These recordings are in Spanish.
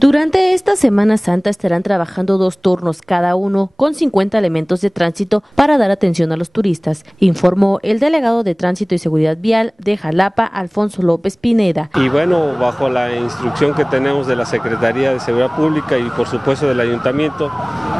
Durante esta Semana Santa estarán trabajando dos turnos cada uno con 50 elementos de tránsito para dar atención a los turistas, informó el delegado de Tránsito y Seguridad Vial de Jalapa, Alfonso López Pineda. Y bueno, bajo la instrucción que tenemos de la Secretaría de Seguridad Pública y por supuesto del Ayuntamiento,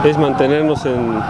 es mantenernos en,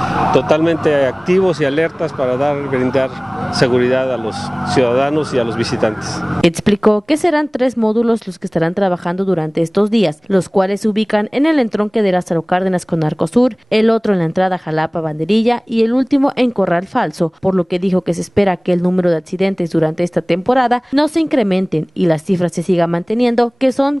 totalmente activos y alertas para dar, brindar seguridad a los ciudadanos y a los visitantes. Explicó que serán tres módulos los que estarán trabajando durante estos días, los cuales se ubican en el entronque de Lázaro Cárdenas con Arcosur, el otro en la entrada Jalapa Banderilla y el último en Corral Falso, por lo que dijo que se espera que el número de accidentes durante esta temporada no se incrementen y las cifras se sigan manteniendo, que son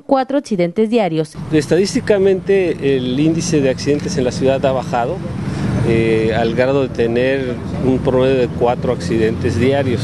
cuatro accidentes diarios. Estadísticamente el índice de accidentes en la ciudad ha bajado eh, al grado de tener un promedio de cuatro accidentes diarios.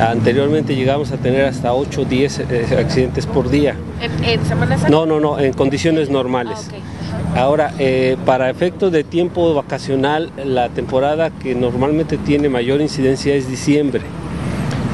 Anteriormente llegamos a tener hasta 8 o 10 eh, accidentes por día. ¿En, Semana Santa? No, no, no, en condiciones normales. Ah, Ahora, eh, para efectos de tiempo vacacional, la temporada que normalmente tiene mayor incidencia es diciembre.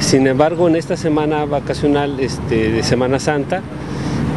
Sin embargo, en esta semana vacacional este, de Semana Santa,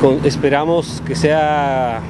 con, esperamos que sea,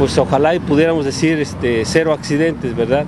pues ojalá y pudiéramos decir este, cero accidentes, ¿verdad?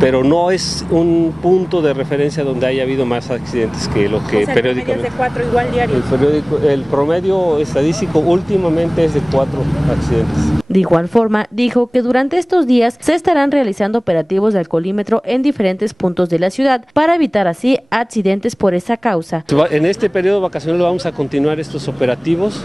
pero no es un punto de referencia donde haya habido más accidentes que lo que o sea, periódicamente. El, de cuatro igual diarios. El, periódico, el promedio estadístico últimamente es de cuatro accidentes. De igual forma, dijo que durante estos días se estarán realizando operativos de alcoholímetro en diferentes puntos de la ciudad para evitar así accidentes por esa causa. En este periodo vacacional vamos a continuar estos operativos.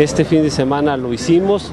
Este fin de semana lo hicimos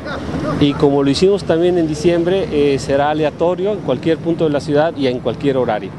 y como lo hicimos también en diciembre, eh, será aleatorio en cualquier punto de la ciudad y en cualquier horario.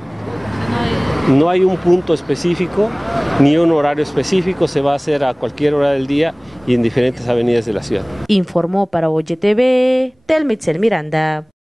No hay un punto específico ni un horario específico, se va a hacer a cualquier hora del día y en diferentes avenidas de la ciudad. Informó para Oye TV, Telmitzer Miranda.